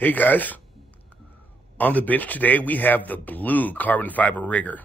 Hey guys, on the bench today we have the blue carbon fiber rigger.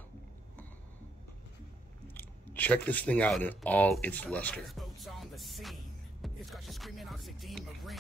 Check this thing out in all its luster.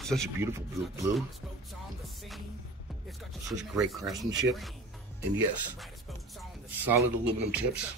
Such a beautiful blue, blue. Such great craftsmanship. And yes, solid aluminum tips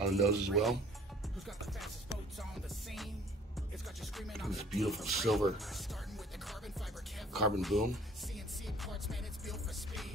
on those as well. This beautiful silver carbon boom.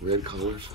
Red colors.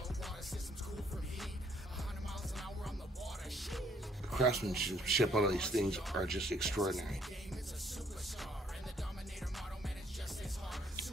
The craftsmanship on these things are just extraordinary.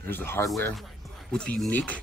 Here's the hardware with the unique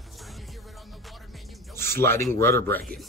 sliding rudder bracket.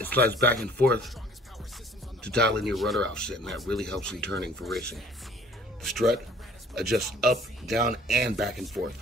It slides back and forth to dial in your rudder offset, and that really helps in turning for racing. The strut adjusts up, down, and back and forth.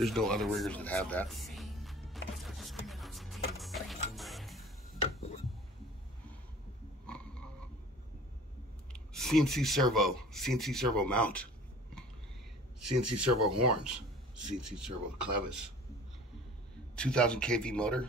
There's no other riggers that have that. CNC servo, CNC servo mount, CNC servo horns, CNC servo clevis, 2000 kV motor,